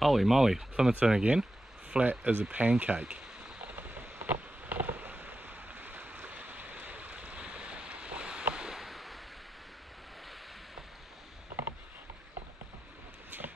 Holy moly, Plimmerton again. Flat as a pancake.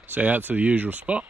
So out to the usual spot.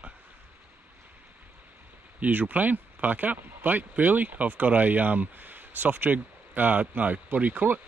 Usual plan, park up, bait, burley. I've got a um, soft jig, uh, no, what do you call it?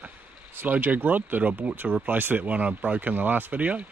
Slow jig rod that I bought to replace that one I broke in the last video.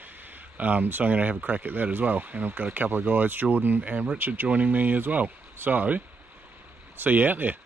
Um, so I'm going to have a crack at that as well. And I've got a couple of guys, Jordan and Richard, joining me as well. So, see you out there.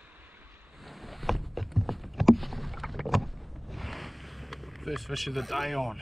First fish of the day on.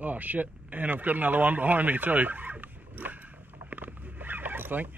Oh shit, and I've got another one behind me too. I think.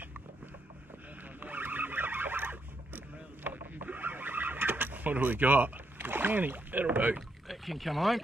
What do we got? The canny, that'll do. That can come home.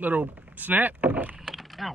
Little snap. Ow.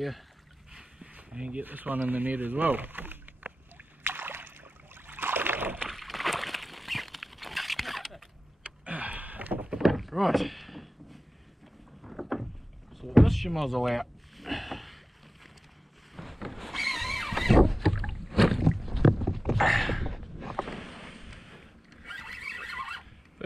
There. And get this one in the net as well. Right. So this schmozzle out.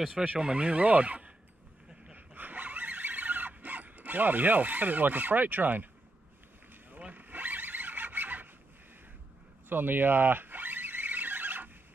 First fish on my new rod. Bloody hell, hit it like a freight train. It's on the uh,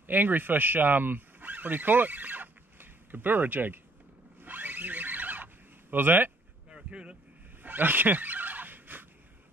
angry fish, um, what do you call it? Kabura jig. What was that? Barracuda. Okay.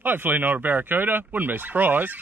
Hopefully not a barracuda. Wouldn't be surprised.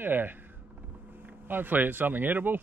Yeah. Hopefully it's something edible.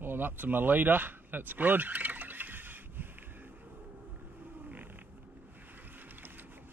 Well, I'm up to my leader. That's good.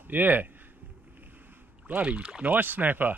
Yeah. Bloody nice snapper.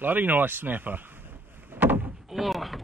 Bloody nice snapper. Oh.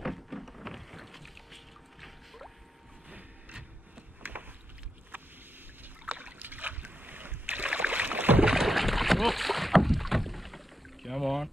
Come on.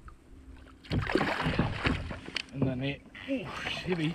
In the net. Oh, heavy.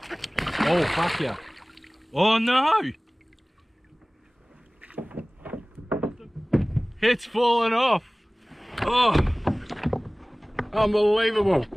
Oh, fuck yeah. Oh no! It's falling off. Oh, unbelievable. Do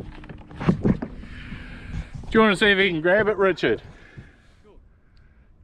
you want to see if you can grab it, Richard?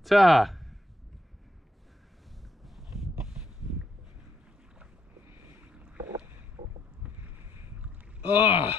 Ta. Oh.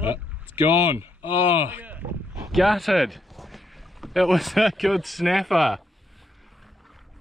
Uh, it's gone. Oh, gutted. It was a good snapper.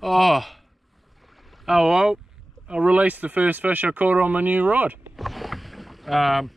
Oh. Oh well, I released the first fish I caught on my new rod. Um,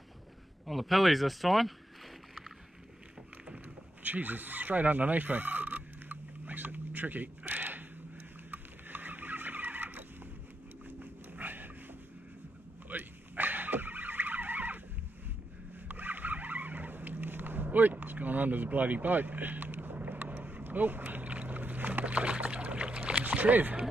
on the pillies this time. Jesus, straight underneath me. Makes it tricky. Oi, it's gone under the bloody boat. Oh. It's Trev.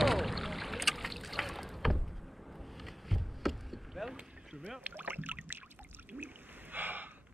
Oh.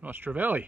Nice Trevally.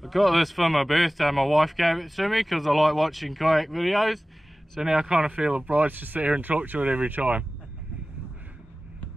I got this for my birthday. My wife gave it to me because I like watching kayak videos. So now I kind of feel obliged to sit here and talk to it every time.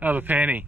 Oh, Another penny.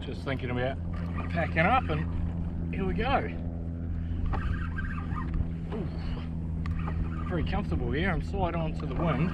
Just thinking about packing up and here we go. Ooh, very comfortable here. I'm slide onto the wind,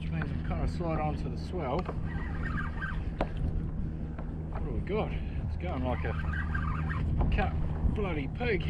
which means I'm kind of slide onto the swell. What do we got? It's going like a cut bloody pig.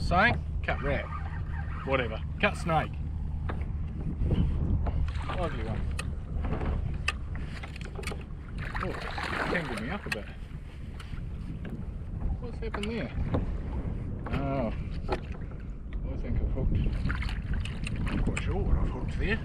What's? Cut rat. Whatever. Cut snake. Lovely one. Oh, tangled me up a bit. What's happened there? Oh, I think I've hooked. Not quite sure what I've hooked there.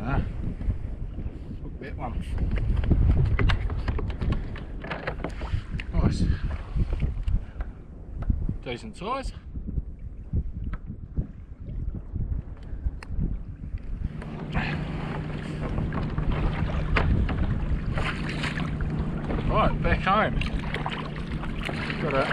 Ah, hooked that one. Nice. Decent size. Right, back home. Got a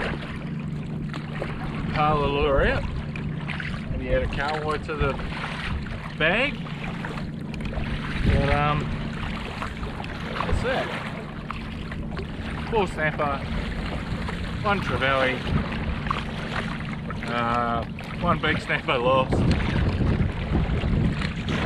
of lure out. Maybe add a cowboy to the bag. But um, what's that? Four snapper, one trevally, uh, one big snapper lost. I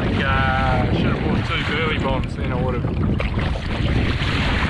think, uh, should have bought two burley bombs then I would have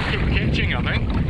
kept catching I think.